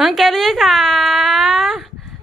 น้องเกลลี่ค่ะ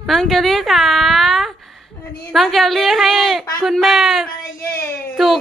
น้องเกลลี่ค่ะน้องเกลลี่ให้คุณแม่ถูก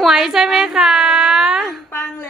หวยใช่ไหมคะปังเล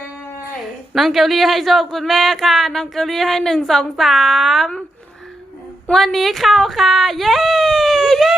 ยน้องเกลลี่ให้โชคคุณแม่ค่ะน้องเกลลี่ให้หนึ่งสองสามวันนี้เข้าค่ะ เย้เย้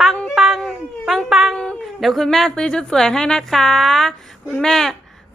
ปังปังปังปังเดี๋ยวคุณแม่ซื้อชุดสวยให้นะคะ คุณแม่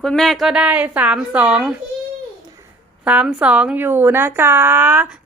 คุณแม่ก็ได้สามสอง สามสองอยู่นะคะ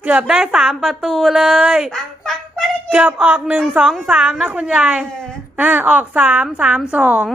เกือบได้สามประตูเลย ปังปังปังเกือบออกหนึ่งสองสามนะคุณยาย เอออ่าออกสามสามสอง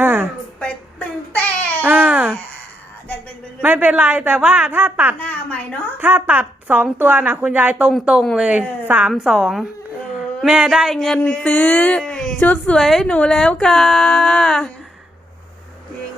อ่าไปตึงแต่อ่า ดันเป็นเป็นไม่เป็นไรแต่ว่าถ้าตัด หน้าใหม่เนาะ ถ้าตัดสองตัวนะคุณยายตรงๆเลยเออ สามสองเออแม่ได้เงินซื้อ ชุดสวยให้หนูแล้วค่ะ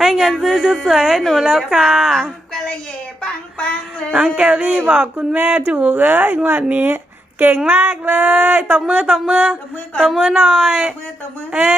ให้เงินซื้อชุดสวยให้หนูแล้วค่ะปังกะละ เย่ปังปังเลยน้องแกลลี่บอกคุณแม่ถูกเอ้ยงวดนี้ เก่งมากเลยตบมือตบมือตบมือตก่อบนมือหน่อยตบมือตบมือเอ๊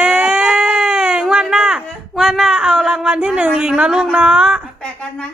ะงวดหน้างวดหน้าเอารางวัลที่หนึ่งอีกนะลูกเนาะมาแปะกันนะ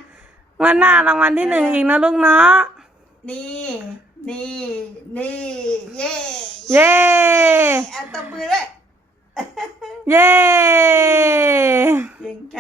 งวดหน้ารางวัลที่หนึ่งอีกนะลูกเนาะนี่นี่นี่เย่เย้อะตบมือด้วยเย้เก่ง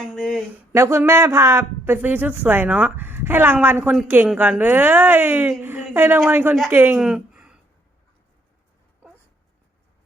จังเลยเดี๋ยวคุณแม่พาไปซื้อชุดสวยเนาะให้รางวัลคนเก่งก่อนเลยให้รางวัลคนเก่ง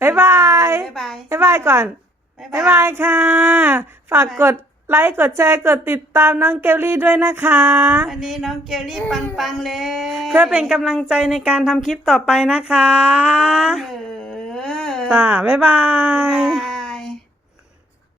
บายบายบ๊ายบายบายบายก่อนบายบายค่ะ ฝากกดไลค์กดแชร์กดติดตามน้องเกลลี่ด้วยนะคะวันนี้น้องเกลลี่ปังปังๆเลยเพื่อเป็นกำลังใจในการทำคลิปต่อไปนะคะเออจ้าบ๊ายบาบ๊ายยบาย